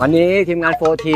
วันนี้ทีมงาน 4T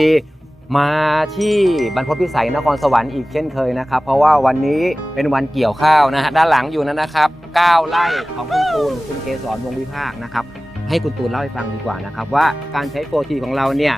มาที่บรรพตพิสัยนครสวรรค์อีกเช่นเคยนะครับ เพราะว่าวันนี้เป็นวันเกี่ยวข้าวนะฮะด้านหลังอยู่นั้นนะครับ 9ไร่ของคุณตูนคุณเกษรวงวิภาคนะครับ ให้คุณตูนเล่าให้ฟังดีกว่านะครับว่าการใช้ 4T ของเราเนี่ย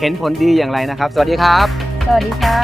เห็นผลดีอย่างไรนะครับ สวัสดีครับ สวัสดีค่ะ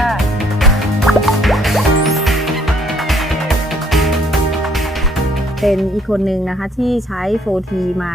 เป็นอีกคนนึงนะคะที่ใช้ 4T มา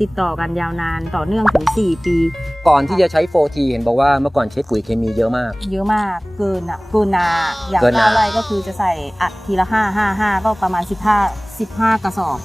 ติดต่อกันยาวนานต่อเนื่องถึง 4 ปี ก่อนที่จะใช้ 4T เห็นบอกว่าเมื่อก่อนใช้ปุ๋ยเคมีเยอะมาก เยอะมากเกินอะเกินนาอย่างเกินนาเก้าไร่ก็คือจะใส่อัดทีละ 5 5 5 ก็ประมาณ 15 15 กระสอบ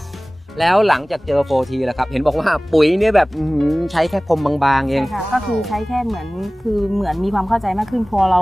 แล้วหลังจากเจอ 4T แล้วครับ เห็นบอกว่าปุ๋ยเนี่ยแบบอื้อหือใช้แค่พรมบางๆเอง ใช่ค่ะก็คือใช้แค่เหมือนคือเหมือนมีความเข้าใจมากขึ้นพอเรา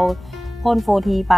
พ่นโฟทีไป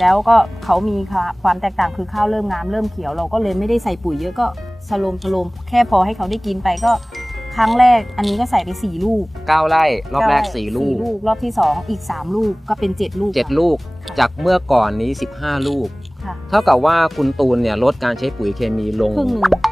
แล้วก็เขามีความแตกต่างคือข้าวเริ่มงามเริ่มเขียวเราก็เลยไม่ได้ใส่ปุ๋ยเยอะก็สโลมสโลมแค่พอให้เขาได้กินไปก็ครั้งแรกอันนี้ก็ใส่ไปสี่ลูก 9 ไร่รอบแรก4ลูก รอบที่ 2 อีก 3 ลูกก็เป็น 7 ลูก 7 ลูกค่ะจากเมื่อก่อนนี้ 15 ลูกค่ะเท่ากับว่าคุณตูนเนี่ยลดการใช้ปุ๋ยเคมีลง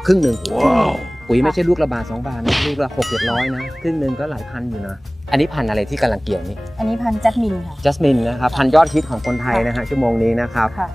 ครึ่งหนึ่งครึ่งหนึ่งปุ๋ยไม่ใช่ลูกละบาทสองบาทนะลูกละหกเจ็ดร้อยนะครึ่งหนึ่งก็หลายพันอยู่นะ อันนี้พันธุ์อะไรที่กำลังเกี่ยวนี่อันนี้พันธุ์จัสมินค่ะ จัสมินนะครับพันธุ์ยอดฮิตของคนไทยนะฮะชั่วโมงนี้นะครับค่ะ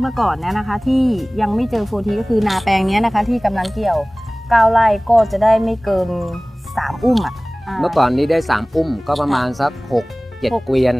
เมื่อก่อนเนยนะคะที่ยังไม่เจอโฟทีก็คือนาแปลงเนี้ยนะคะ ที่กำลังเกี่ยว9ไร่ก็จะได้ไม่เกิน 3 อุ้มอะา เมื่อก่อนนี้ได้3อุ้มก็ประมาณสัก6หก7เกวียน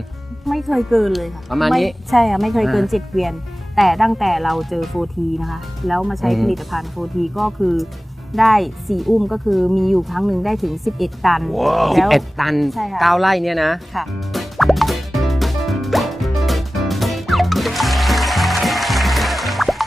ไม่เคยเกินเลยค่ะประมาณนี้ไใช่ค่ะไม่เคยเกินอ่า เจ็ดเกวียน แต่ตั้งแต่เราเจอโฟทีนะคะ แล้วมาใช้อืมผลิตภัณฑ์โฟทีก็คือ ได้ 4 อุ้มก็คือมีอยู่ครั้งหนึ่งได้ถึง 11 ตัน แล้ว 11 ตัน ใช่ค่ะ 9 ไร่เนี่ยนะ ค่ะ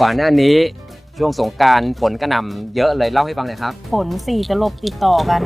ก่อนหน้านี้ช่วงสงกรารฝนกระหน่ำเยอะเลยเล่าให้ฟังหน่อยครับฝนสี่ตลบติดต่อกัน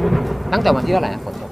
ตั้งแต่วันที่เท่าไหร่นะฝนตก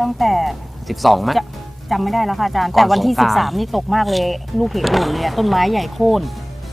ตั้งแต่12ไหมจะจำไม่ได้แล้วค่ะอาจารย์ ก่อนแต่วันที่ สงกรานต์13 นี่ตกมากเลย ลูกเห็บหล่นเลยอะต้นไม้ใหญ่โค่น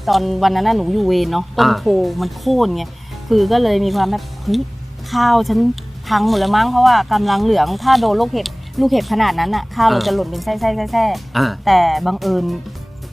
ตอนวันนั้นน่ะหนูอยู่เวรเนาะต้นอ่า โพมันโค่นไง คือก็เลยมีความแบบเฮ้ยข้าวฉันพังหมดแล้วมั้งเพราะว่ากำลังเหลืองถ้าโดนลูกเห็บลูกเห็บขนาดนั้นอะข้าวเราจะหล่นเป็นแส้ๆแส้อ่าๆแต่บังเอิญ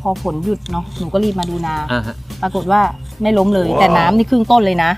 พอฝนหยุดเนาะหนูก็รีบมาดูนาอ่าฮะปรากฏว่าไม่ล้มเลย แต่น้ำนี่ครึ่งต้นเลยนะ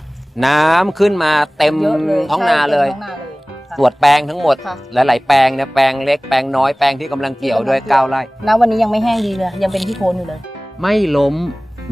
น้ำขึ้นมาเต็มเยอะเลยท้องนาเลยใช่ต็มท้องนาเลยค่ะตรวจแปลงทั้งหมดค่ะหลายๆแปลงเนี่ยแปลงเล็กแปลงน้อยแปลงที่กำลังเกี่ยวด้วย9ไร่ณวันนี้ยังไม่แห้งดีเลยยังเป็นที่โคนอยู่เลย ไม่ล้ม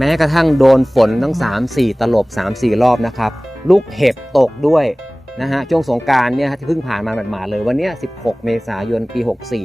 แม้กระทั่งโดนฝนทั้ง 3 4 ตลบ 3 4 รอบนะครับ ลูกเห็บตกด้วยนะฮะช่วงสงกรารเนี่ยฮะที่เพิ่งผ่านมาหมาดๆเลย วันเนี้ย16 เมษายนปี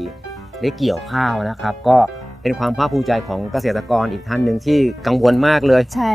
64 ได้เกี่ยวข้าวนะครับ ก็เป็นความภาคภูมิใจของเกษตรกรอีกท่านหนึ่งที่กังวลมากเลย ใช่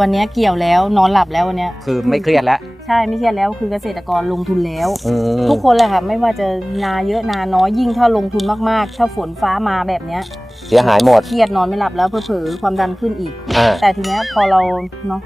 วันนี้เกี่ยวแล้วนอนหลับแล้ววันเนี้ยคือไม่เครียดแล้ว ใช่ไม่เครียดแล้วคือเกษตรกรลงทุนแล้วอืมทุกคนเลยค่ะไม่ว่าจะนาเยอะนาน้อยยิ่งถ้าลงทุนมากๆ ถ้าฝนฟ้ามาแบบเนี้ย เสียหายหมด เครียดนอนไม่หลับแล้วเผลอๆความดันขึ้นอีก อ่า แต่ทีเนี้ยพอเราเนาะ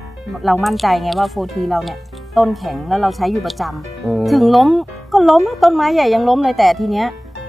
เรามั่นใจไงว่าโฟทีเราเนี่ยต้นแข็งแล้วเราใช้อยู่ประจำอืมถึงล้มก็ล้มต้นไม้ใหญ่ยังล้มเลยแต่ทีเนี้ย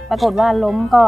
ปรากฏว่าล้มก็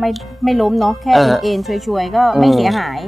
ไม่ไม่ล้มเนาะแค่เออเอ็นๆช่วยๆก็ไม่อืมเสียหาย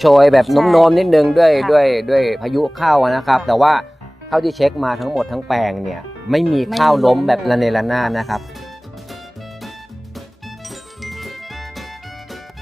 โชยๆแบบใช่โน้มๆนิดนึงด้วยค่ะด้วยด้วยพายุเข้าอะนะครับ ค่ะแต่ว่าเท่าที่เช็คมาทั้งหมดทั้งแปลงเนี่ย ไม่มีไม่มีข้าวล้มล้มแบบเลย ระเนระนาดนะครับ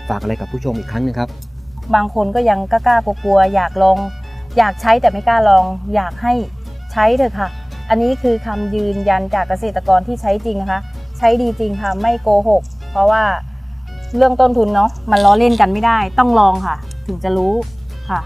ฝากอะไรกับผู้ชมอีกครั้งหนึงครับ บางคนก็ยังกล้าๆกลัวๆอยากลอง อยากใช้แต่ไม่กล้าลอง อยากให้ใช้เถอะค่ะ อันนี้คือคำยืนยันจากเกษตรกรที่ใช้จริงนะคะ ใช้ดีจริงค่ะไม่โกหก เพราะว่าเรื่องต้นทุนเนาะมันล้อเล่นกันไม่ได้ ต้องลองค่ะ ถึงจะรู้ค่ะ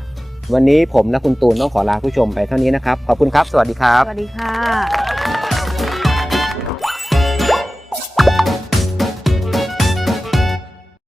วันนี้ผมและคุณตูนต้องขอลาผู้ชมไปเท่านี้นะครับ ขอบคุณครับ สวัสดีครับ สวัสดีค่ะ